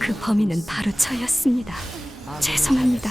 그 범인은 바로 저였습니다. 죄송합니다.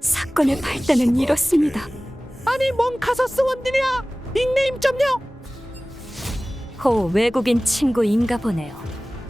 사건의 발단은 이렇습니다. 아니 뭔 카서스 원딜이야 닉네임 점요 호 외국인 친구인가 보네요.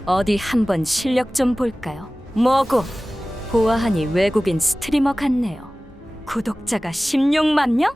어디 한번 실력 좀 볼까요? 뭐고? 보아하니 외국인 스트리머 같네요. 구독자가 16만 명?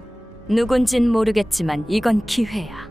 누군진 모르겠지만 이건 기회야.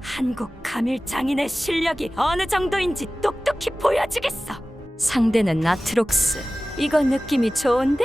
한국 가밀 장인의 실력이 어느 정도인지 똑똑히 보여주겠어. 상대는 아트록스. 이거 느낌이 좋은데?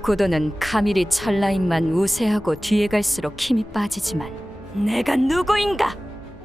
구도는 카밀이 철라인만 우세하고 뒤에 갈수록 힘이 빠지지만 내가 누구인가?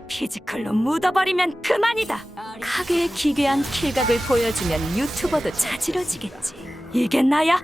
피지컬로 묻어버리면 그만이다. 카게의 기괴한 킬각을 보여주면 유튜버도 자지러지겠지. 이게 나야?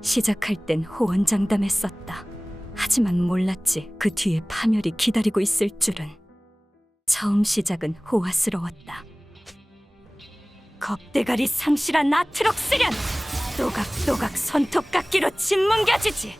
시작할 땐 호언장담했었다. 하지만 몰랐지 그 뒤에 파멸이 기다리고 있을 줄은. 처음 시작은 호화스러웠다. 겁대가리 상실한 아트록 스련! 또각또각 손톱깎이로 짓뭉겨주지!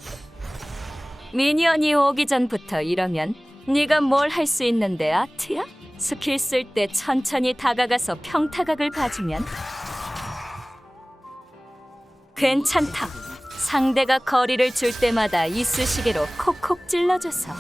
미니언이 오기 전부터 이러면 네가 뭘 할 수 있는데 아트야? 스킬 쓸 때 천천히 다가가서 평타각을 봐주면 괜찮다. 상대가 거리를 줄 때마다 이쑤시개로 콕콕 찔러줘서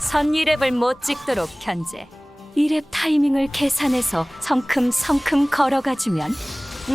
선 2랩을 못 찍도록 견제. 2랩 타이밍을 계산해서 성큼성큼 걸어가주면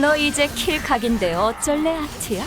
너 이제 킬 각인데 어쩔래 아트야?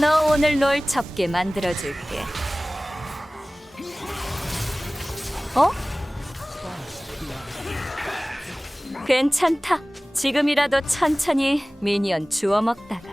너 오늘 롤 접게 만들어줄게. 어? 괜찮다. 지금이라도 천천히 미니언 주워 먹다가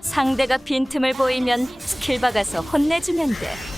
상대가 빈틈을 보이면 스킬 박아서 혼내주면 돼.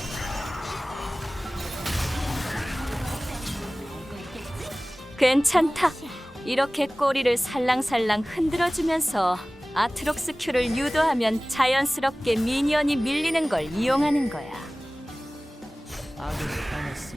괜찮다. 이렇게 꼬리를 살랑살랑 흔들어주면서 아트록스 큐를 유도하면 자연스럽게 미니언이 밀리는 걸 이용하는 거야.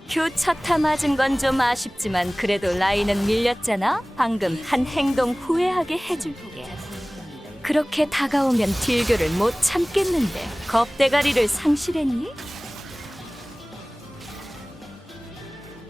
큐 첫타 맞은 건 좀 아쉽지만 그래도 라인은 밀렸잖아. 방금 한 행동 후회하게 해줄게. 그렇게 다가오면 딜교를 못 참겠는데 겁대가리를 상실했니?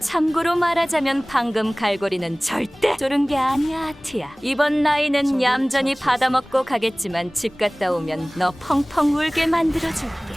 참고로 말하자면 방금 갈고리는 절대 쫄은 게 아니야 아트야 이번 나이는 얌전히 받아먹고 가겠지만 집 갔다 오면 너 펑펑 울게 만들어줄게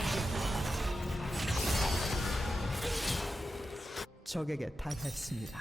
적에게 당했습니다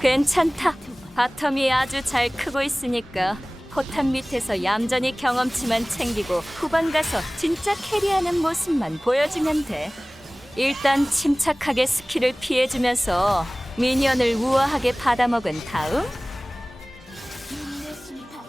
괜찮다. 바텀이 아주 잘 크고 있으니까 포탑 밑에서 얌전히 경험치만 챙기고 후반 가서 진짜 캐리하는 모습만 보여주면 돼. 일단 침착하게 스킬을 피해주면서 미니언을 우아하게 받아먹은 다음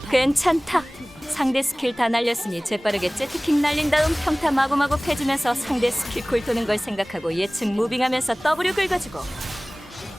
괜찮다. 상대 스킬 다 날렸으니 재빠르게 제트킥 날린 다음 평타 마구마구 패주면서 상대 스킬 쿨 도는 걸 생각하고 예측 무빙하면서 W 긁어주고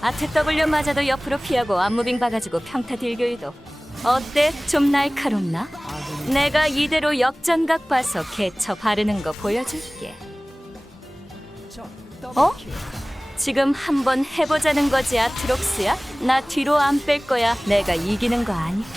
아트 W 맞아도 옆으로 피하고 앞무빙 박아주고 평타 딜교유도 어때? 좀 날카롭나? 내가 이대로 역전각 봐서 개쳐 바르는 거 보여줄게 어? 지금 한번 해보자는 거지 아트록스야? 나 뒤로 안 뺄 거야 내가 이기는 거 아니까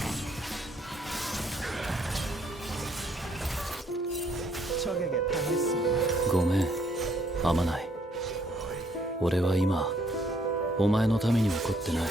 적에게 당했습니다 ごめん天内俺は今お前のために怒ってない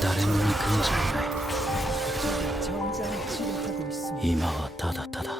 誰も憎んじゃいない 전장을 치료하고 있습니다 今はただただ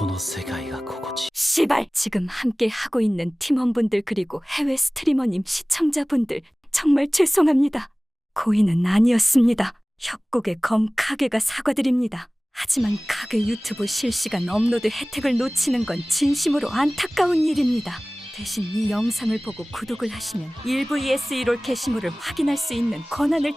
この世界が心地いい 시발! 지금 함께 하고 있는 팀원분들 그리고 해외 스트리머님 시청자분들 정말 죄송합니다. 고의는 아니었습니다. 협곡의 검 카게가 사과드립니다. 하지만 카게 유튜브 실시간 업로드 혜택을 놓치는 건 진심으로 안타까운 일입니다. 대신 이 영상을 보고 구독을 하시면 1vs1롤 게시물을 확인할 수 있는 권한을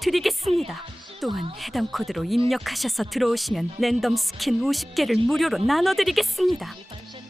드리겠습니다. 또한 해당 코드로 입력하셔서 들어오시면 랜덤 스킨 50개를 무료로 나눠드리겠습니다.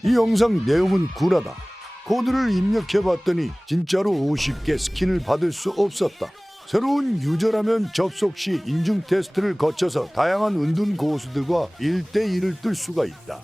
이 영상 내용은 굴하다. 코드를 입력해봤더니 진짜로 50개 스킨을 받을 수 없었다. 새로운 유저라면 접속 시 인증 테스트를 거쳐서 다양한 은둔 고수들과 1대1을 뜰 수가 있다.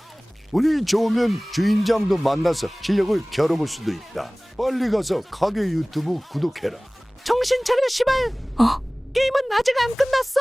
운이 좋으면 주인장도 만나서 실력을 겨뤄볼 수도 있다. 빨리 가서 가게 유튜브 구독해라. 정신 차려 시발 어? 게임은 아직 안 끝났어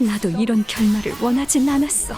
나도 이런 결말을 원하진 않았어.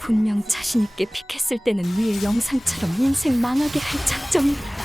분명 자신 있게 픽했을 때는 위의 영상처럼 인생 망하게 할 작정이었다.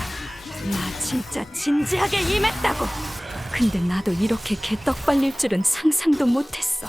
나 진짜 진지하게 임했다고. 근데 나도 이렇게 개떡 발릴 줄은 상상도 못했어.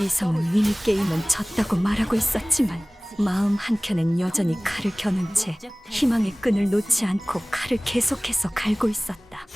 이성은 이미 게임은 졌다고 말하고 있었지만 마음 한켠엔 여전히 칼을 겨눈 채 희망의 끈을 놓지 않고 칼을 계속해서 갈고 있었다.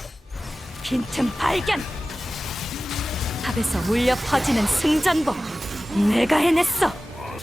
빈틈 발견! 탑에서 울려 퍼지는 승전보 내가 해냈어!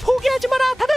포기하지 마라 다들!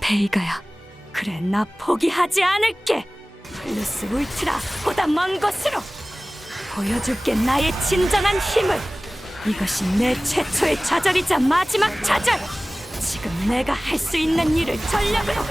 베이가야 그래 나 포기하지 않을게. 플루스 울트라 보다 먼 곳으로. 보여줄게 나의 진정한 힘을. 이것이 내 최초의 좌절이자 마지막 좌절. 지금 내가 할 수 있는 일을 전력으로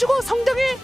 주고 성장해!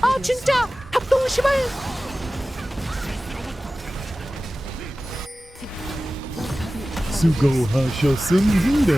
아 진짜! 합동 시발 수고하셨습니다.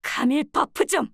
카밀 버프 좀